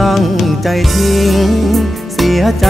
ตั้งใจทิ้ง เสียใจ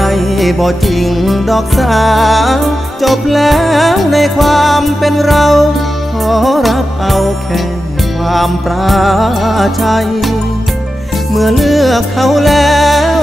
บ่จริงดอกสาว จบแล้วในความเป็นเรา ขอรับเอาแค่ความปราชัย เมื่อเลือกเขาแล้ว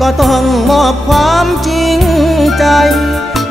ก็ต้องมอบความจริงใจ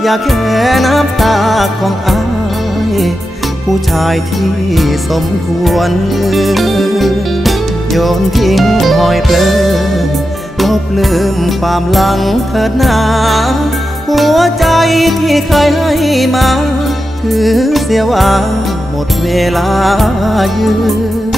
อย่าแค่น้ำตาของอาย ผู้ชายที่สมควร โยนทิ้งหอยเปลิมลบลืมความหลังเถิดหนาหัวใจที่เคยให้มา ถือเสียว่าหมดเวลายืน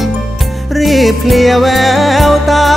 รีบเคลียแววตา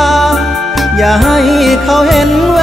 อย่าให้เขาเห็นแว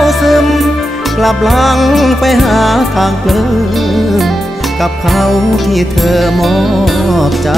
วซึม กลับหลังไปหาทางเปลืมกับเขาที่เธอมอบใจ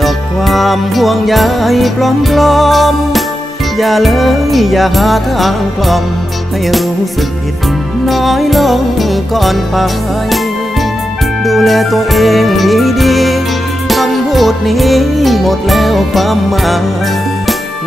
ดอกความห่วงใยปลอมปลอมๆอย่าเลยอย่าหาทางกล่อม ให้รู้สึกผิดน้อยลงก่อนไป ดูแลตัวเองดีๆคำพูดนี้หมดแล้วความหมาย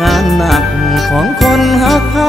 งานหนักของคนหักใคร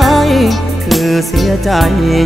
คือเสียใจ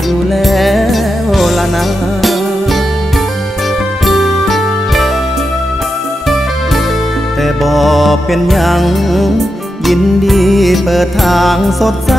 อยู่แล้วละนะ บอกเป็นหยัง ยินดีเปิดทางสดใส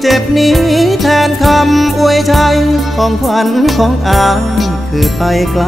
เจ็บนี้แทนคำอวยชัย ของขวัญของอายคือไปไกล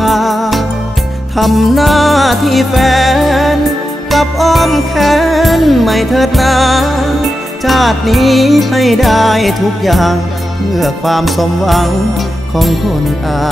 ทางทำหน้าที่แฟน กับอ้อมแขนไม่เถิดนาชาตินี้ให้ได้ทุกอย่างเพื่อความสมหวังของคนอา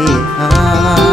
ยอาย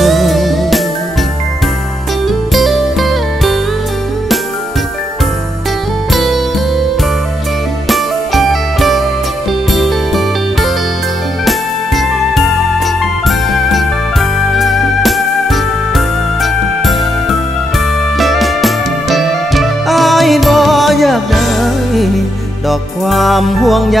ดอกความห่วงใย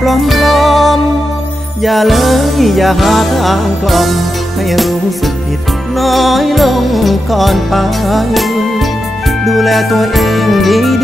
ปลอมปลอมๆอย่าเลยอย่าหาทางกล่อม ให้รู้สึกผิดน้อยลงก่อนไป ดูแลตัวเอง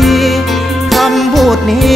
ดีๆคำพูดนี้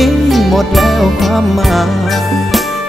หมดแล้วความหมาย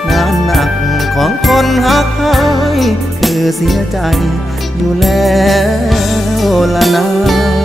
งานหนักของคนหักหายคือเสียใจอยู่แล้วละนะ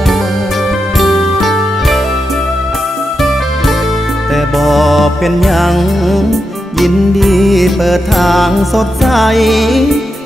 เป็นหยัง ยินดีเปิดทางสดใส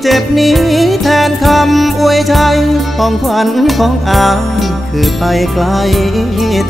เจ็บนี้แทนคำอวยชัยของขวัญของอายคือไปไกล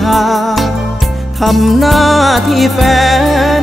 ทางทำหน้าที่แฟน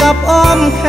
กับอ้อมแข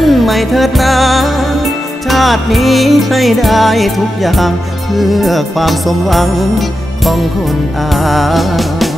นไม่เถิดนาชาตินี้ให้ได้ทุกอย่างเพื่อความสมหวังของคนอา